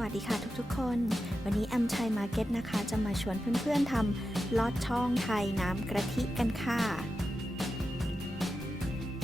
วัสดีค่ะทุกๆคน วันนี้แอมชัยมาร์เก็ตนะคะ จะมาชวนเพื่อนๆทำลอดช่องไทยน้ำกะทิกันค่ะ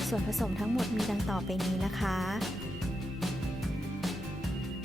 ส่วนผสมทั้งหมดมีดังต่อไปนี้นะคะ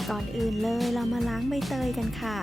ก่อนอื่นเลยเรามาล้างใบเตยกันค่ะ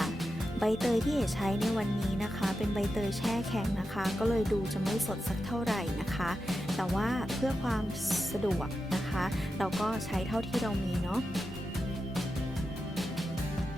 ใบเตยที่เอ๋ใช้ในวันนี้นะคะ เป็นใบเตยแช่แข็งนะคะ ก็เลยดูจะไม่สดสักเท่าไหร่นะคะ แต่ว่าเพื่อความสะดวกนะคะ เราก็ใช้เท่าที่เรามีเนาะ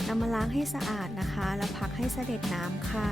นำมาล้างให้สะอาดนะคะ แล้วพักให้เสด็จน้ำค่ะ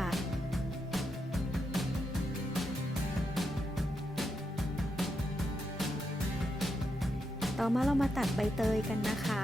ต่อมาเรามาตัดใบเตยกันนะคะ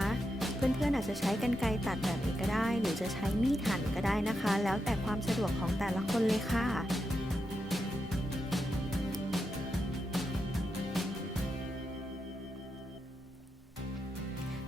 เพื่อนๆอาจจะใช้กรรไกรตัดแบบนี้ก็ได้ หรือจะใช้มีดหั่นก็ได้นะคะ แล้วแต่ความสะดวกของแต่ละคนเลยค่ะ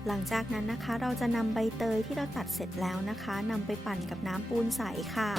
หลังจากนั้นนะคะเราจะนำใบเตยที่เราตัดเสร็จแล้วนะคะนำไปปั่นกับน้ำปูนใสค่ะ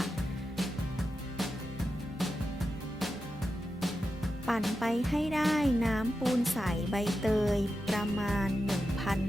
ปั่นไปให้ได้น้ำปูนใสใบเตยประมาณ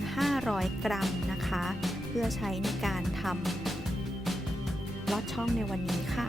1,500 กรัมนะคะ เพื่อใช้ในการทำลอดช่องในวันนี้ค่ะ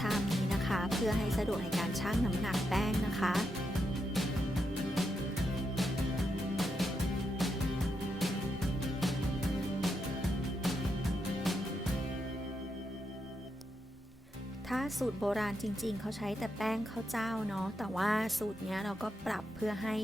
ชามนี้นะคะ เพื่อให้สะดวกในการชั่งน้ำหนักแป้งนะคะถ้าสูตรโบราณจริง ๆ เขาใช้แต่แป้งข้าวเจ้าเนาะ แต่ว่าสูตรนี้เราก็ปรับเพื่อให้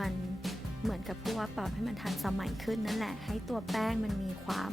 มันเหมือนกับพวกว่าปรับให้มันทันสมัยขึ้นนั่นแหละ ให้ตัวแป้งมันมีความ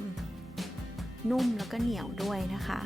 นุ่มแล้วก็เหนียวด้วยนะคะ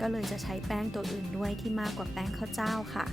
ก็เลยจะใช้แป้งตัวอื่นด้วยที่มากกว่าแป้งข้าวเจ้าค่ะ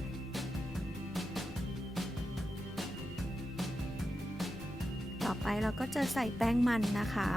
ต่อไปเราก็จะใส่แป้งมันนะคะ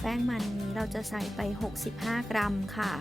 แป้งมันนี้เราจะใส่ไป 65 กรัมค่ะ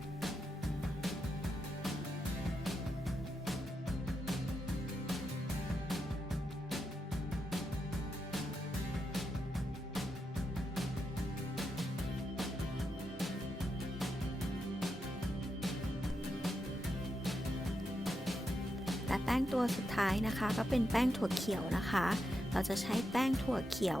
และแป้งตัวสุดท้ายนะคะ ก็เป็นแป้งถั่วเขียวนะคะ เราจะใช้แป้งถั่วเขียว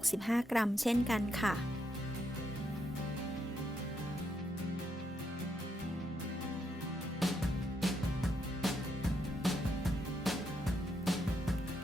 65 กรัม เช่นกันค่ะ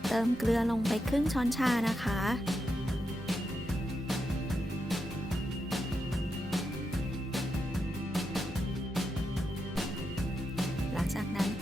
เติมเกลือลงไปครึ่งช้อนชานะคะ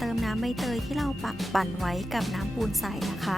ติมน้ำใบเตยที่เราปักปั่นไว้กับน้ำปูนใสนะคะ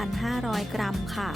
1,500 กรัมค่ะ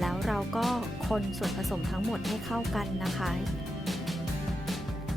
แล้วเราก็คนส่วนผสมทั้งหมดให้เข้ากันนะคะ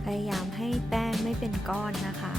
พยายามให้แป้งไม่เป็นก้อนนะคะ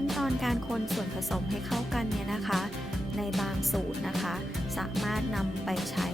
ขั้นตอนการคนส่วนผสมให้เข้ากันเนี่ยนะคะ ในบางสูตรนะคะ สามารถนำไปใช้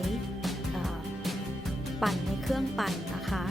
ปั่นในเครื่องปั่นนะคะ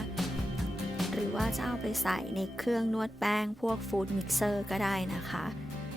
หรือว่าจะเอาไปใส่ในเครื่องนวดแป้งพวกฟู้ดมิกเซอร์ก็ได้นะคะ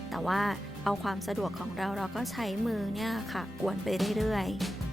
แต่ว่าเอาความสะดวกของเราเราก็ใช้มือเนี่ยค่ะ กวนไปเรื่อยๆ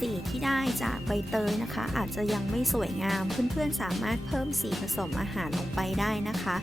สีที่ได้จากใบเตยนะคะ อาจจะยังไม่สวยงาม เพื่อนๆสามารถเพิ่มสีผสมอาหารลงไปได้นะคะ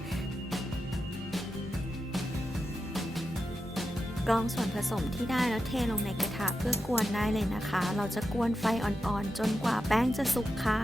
กรองส่วนผสมที่ได้แล้วเทลงในกระทะเพื่อกวนได้เลยนะคะ เราจะกวนไฟอ่อนๆ จนกว่าแป้งจะสุกค่ะ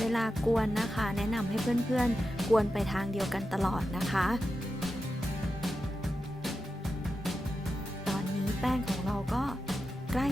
เวลากวนนะคะ แนะนำให้เพื่อนๆ กวนไปทางเดียวกันตลอดนะคะ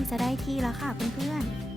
จะได้ที่แล้วค่ะเพื่อนๆ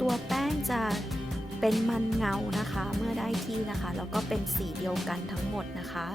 ตัวแป้งจะเป็นมันเงานะคะ เมื่อได้ที่นะคะ แล้วก็เป็นสีเดียวกันทั้งหมดนะคะ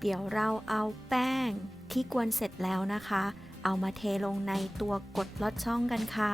เดี๋ยวเราเอาแป้งที่กวนเสร็จแล้วนะคะ เอามาเทลงในตัวกดลอดช่องกันค่ะ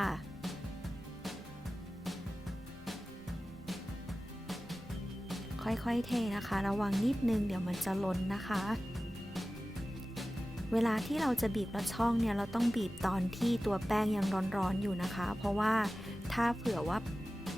ค่อยๆ เทนะคะ ระวังนิดนึงเดี๋ยวมันจะล้นนะคะ เวลาที่เราจะบีบลอดช่องเนี่ยเราต้องบีบตอนที่ตัวแป้งยังร้อนๆอยู่นะคะ เพราะว่าถ้าเผื่อว่า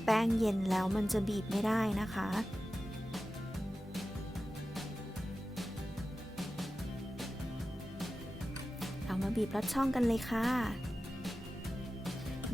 แป้งเย็นแล้วมันจะบีบไม่ได้นะคะเรามาบีบลอดช่องกันเลยค่ะ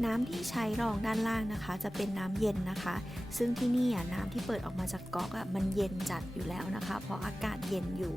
น้ำที่ใช้รองด้านล่างนะคะ จะเป็นน้ำเย็นนะคะ ซึ่งที่นี่น้ำที่เปิดออกมาจากก๊อกมันเย็นจัดอยู่แล้วนะคะ เพราะอากาศเย็นอยู่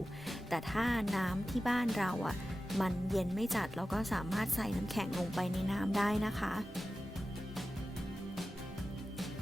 แต่ถ้าน้ำที่บ้านเราอะมันเย็นไม่จัดเราก็สามารถใส่น้ำแข็งลงไปในน้ำได้นะคะ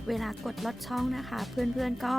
เวลากดลอดช่องนะคะ เพื่อนๆก็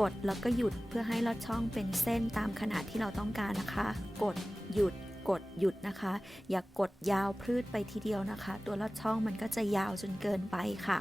กดแล้วก็หยุดเพื่อให้ลอดช่องเป็นเส้นตามขนาดที่เราต้องการนะคะ กดหยุดกดหยุดนะคะ อย่ากกดยาวพืชไปทีเดียวนะคะ ตัวลอดช่องมันก็จะยาวจนเกินไปค่ะ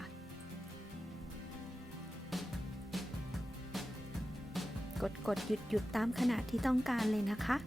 กดกดหยุดหยุดตามขนาดที่ต้องการเลยนะคะ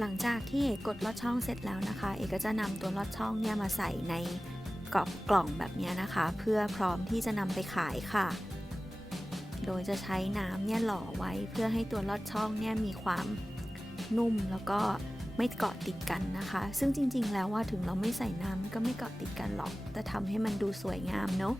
หลังจากที่กกดลอดช่องเสร็จแล้วนะคะ เอกก็จะนำตัวลอดช่องเนี่ยมาใส่ในกรอบกล่องแบบนี้นะคะ เพื่อพร้อมที่จะนำไปขายค่ะ โดยจะใช้น้ำเนี่ยหล่อไว้เพื่อให้ตัวลอดช่องเนี่ยมีความนุ่มแล้วก็ ไม่เกาะติดกันนะคะ ซึ่งจริง ๆ แล้วว่าถึงเราไม่ใส่น้ำก็ไม่เกาะติดกันหรอก แต่ทำให้มันดูสวยงามเนาะ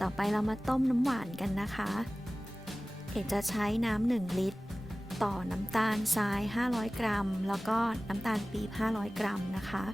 ต่อไปเรามาต้มน้ำหวานกันนะคะ เอกจะใช้น้ำ1ลิตร ต่อน้ำตาลทราย 500 กรัม แล้วก็น้ำตาลปี๊บ500 กรัมนะคะ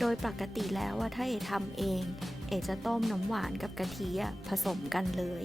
โดยปกติแล้วว่าถ้าเอทำเอง เอจะต้มน้ำหวานกับกะทิผสมกันเลย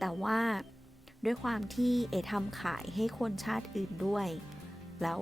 แต่ว่า ด้วยความที่เอทำขายให้คนชาติอื่นด้วย แล้ว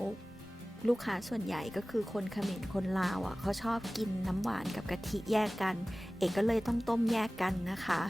ลูกค้าส่วนใหญ่ก็คือคนเขมรคนลาวอะเขาชอบกินน้ำหวานกับกะทิแยกกัน เอกก็เลยต้องต้มแยกกันนะคะ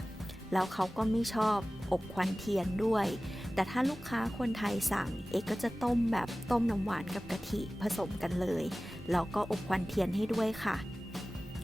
แล้วเขาก็ไม่ชอบอบควันเทียนด้วย แต่ถ้าลูกค้าคนไทยสั่ง เอกก็จะต้มแบบต้มน้ำหวานกับกะทิผสมกันเลย แล้วก็อบควันเทียนให้ด้วยค่ะ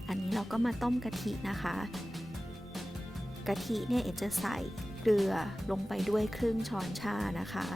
อันนี้เราก็มาต้มกะทินะคะ กะทิเนี่ยเอกจะใส่ เกลือลงไปด้วยครึ่งช้อนชานะคะ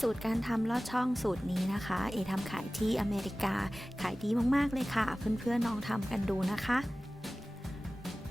สูตรการทำลอดช่องสูตรนี้นะคะ เอทำขายที่อเมริกาขายดีมากๆเลยค่ะ เพื่อนๆลองทำกันดูนะคะ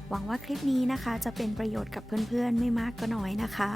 หวังว่าคลิปนี้นะคะจะเป็นประโยชน์กับเพื่อนๆไม่มากก็น้อยนะคะ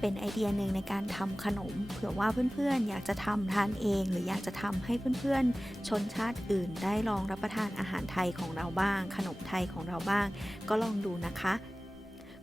เป็นไอเดียหนึ่งในการทำขนม เผื่อว่าเพื่อนๆ อยากจะทำทานเอง หรืออยากจะทำให้เพื่อนๆ ชนชาติอื่น ได้ลองรับประทานอาหารไทยของเราบ้าง ขนมไทยของเราบ้าง ก็ลองดูนะคะ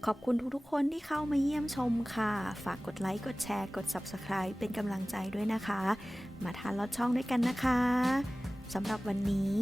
ขอบคุณทุกๆ คนที่เข้ามาเยี่ยมชมค่ะ ฝากกดไลค์ กดแชร์ กด Subscribe เป็นกำลังใจด้วยนะคะ มาทานลอดช่องด้วยกันนะคะสำหรับวันนี้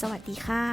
สวัสดีค่ะ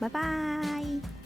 บ๊ายบาย